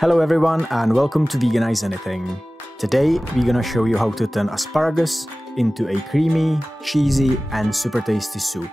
Hello everyone and welcome to Veganise Anything. Today we're gonna show you how to turn asparagus into a creamy, cheesy and super tasty soup.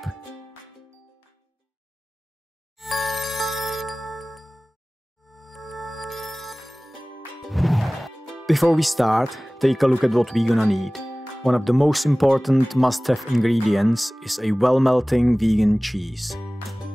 Before we start, take a look at what we're gonna need. One of the most important must-have ingredients is a well-melting vegan cheese.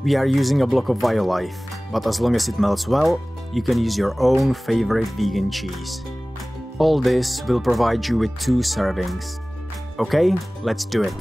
We are using a block of Violife, but as long as it melts well, you can use your own favorite vegan cheese. All this will provide you with two servings. Okay, let's do it.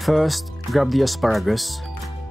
First, grab the asparagus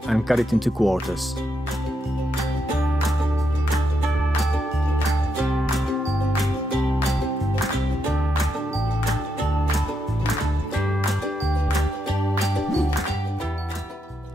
and cut it into quarters.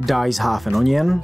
Dice half an onion.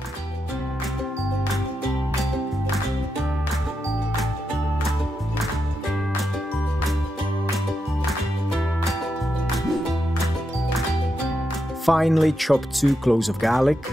Finely chop two cloves of garlic.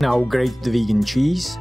Now grate the vegan cheese.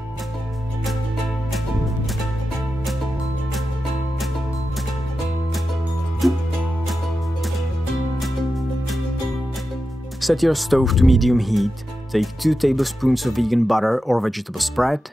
Set your stove to medium heat. Take 2 tablespoons of vegan butter or vegetable spread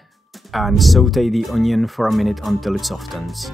and saute the onion for a minute until it softens.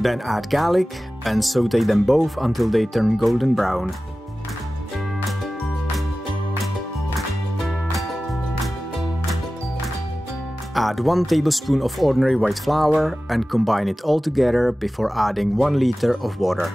Then add garlic and saute them both until they turn golden brown. Add 1 tablespoon of ordinary white flour and combine it all together before adding 1 liter of water.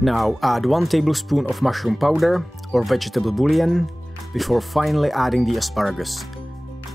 Now add 1 tablespoon of mushroom powder or vegetable bouillon before finally adding the asparagus.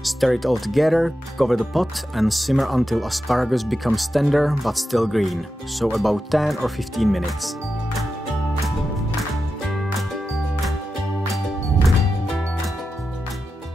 Stir it all together, cover the pot and simmer until asparagus becomes tender but still green, so about 10 or 15 minutes.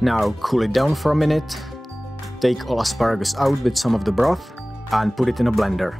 Now cool it down for a minute, take all asparagus out with some of the broth and put it in a blender.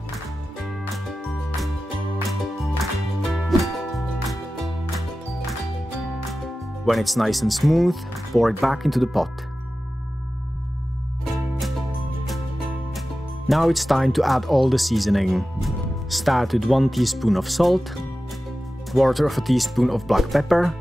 When it's nice and smooth, pour it back into the pot. Now it's time to add all the seasoning. Start with 1 teaspoon of salt, quarter of a teaspoon of black pepper,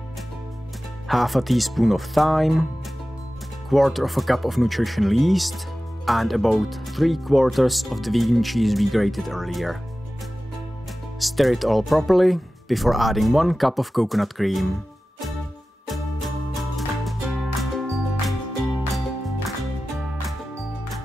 half a teaspoon of thyme, quarter of a cup of nutritional yeast, and about 3 quarters of the vegan cheese we grated earlier. Stir it all properly before adding 1 cup of coconut cream.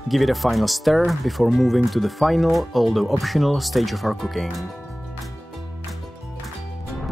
Give it a final stir before moving to the final, although optional, stage of our cooking.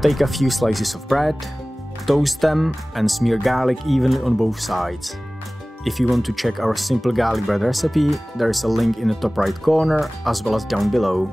Take a few slices of bread, toast them and smear garlic evenly on both sides. If you want to check our simple garlic bread recipe, there is a link in the top right corner as well as down below.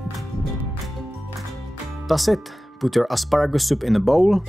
That's it. Put your asparagus soup in a bowl.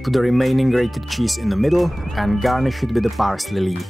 Put the remaining grated cheese in the middle and garnish it with the parsley leaf.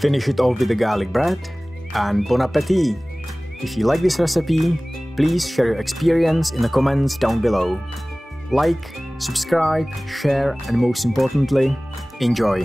Finish it off with the garlic bread and bon appetit! If you like this recipe, please share your experience in the comments down below. Like, subscribe, share and most importantly, enjoy.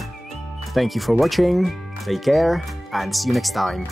Thank you for watching, take care and see you next time.